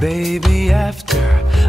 Baby, after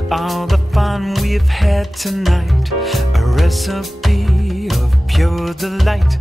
all the fun we've had tonight, a recipe of pure delight,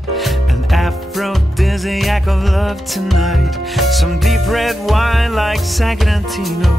an aphrodisiac of love tonight, some deep red wine like Sagrantino.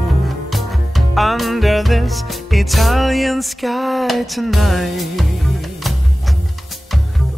Under this Italian sky tonight,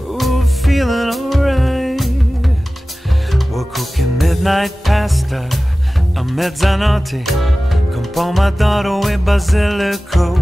ooh, feeling alright. We're cooking midnight pasta, a mezzanotte con pomodoro e basilico,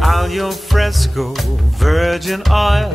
aglio fresco, virgin oil,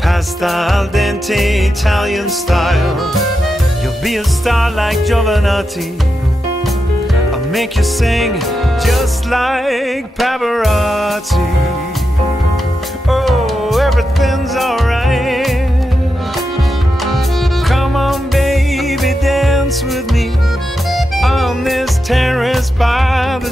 pasta al dente Italian style. You'll be a star like Jovanotti. I'll make you sing just like Pavarotti. Oh, everything's alright.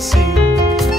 Sea.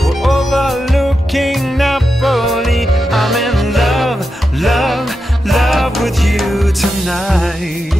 We're overlooking Napoli. I'm in love, love, love with you tonight.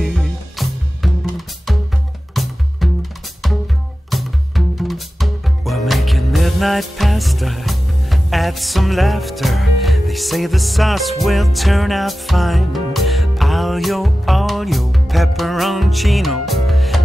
We're making midnight pasta, add some laughter. They say the sauce will turn out fine. Aglio, olio, peperoncino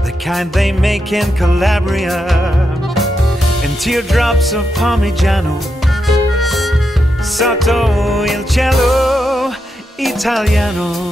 the kind they make in Calabria, and teardrops of Parmigiano. Sotto il cielo italiano.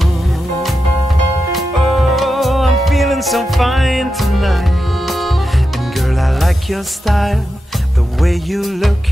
Oh, I'm feeling so fine tonight. And girl, I like your style, the way you look.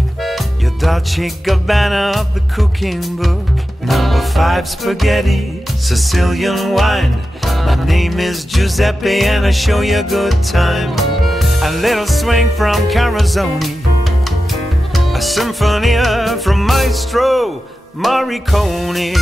Your Dolce Gabbana of the cooking book. Number five spaghetti, Sicilian wine. My name is Giuseppe and I show you a good time. A little swing from Carosone. A symphonia from Maestro Morricone.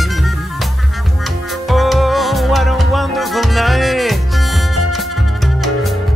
Oh, what a wonderful night.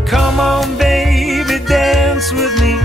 Come on, baby, dance with me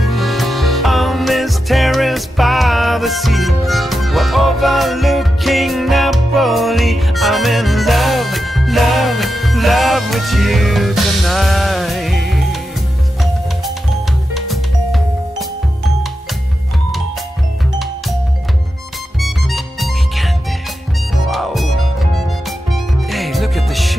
on this terrace by the sea. We're overlooking Napoli. I'm in love, love, love with you tonight.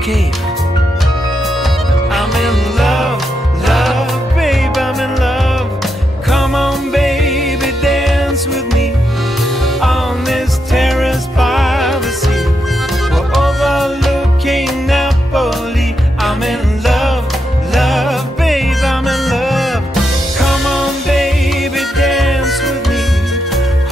Cave.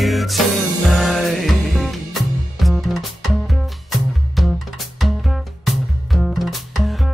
You tonight.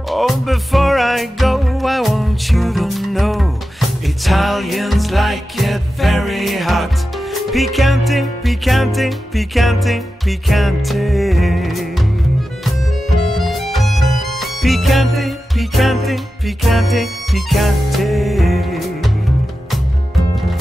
Oh, before I go, I want you to know Italians like it very hot. Picante, picante, picante, picante. Picante, picante, picante, picante.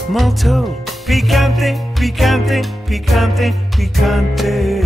Molto picante, picante, picante, picante.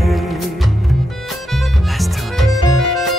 Last time.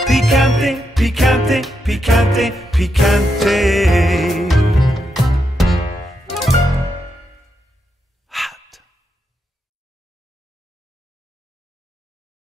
Picante, picante, picante, picante.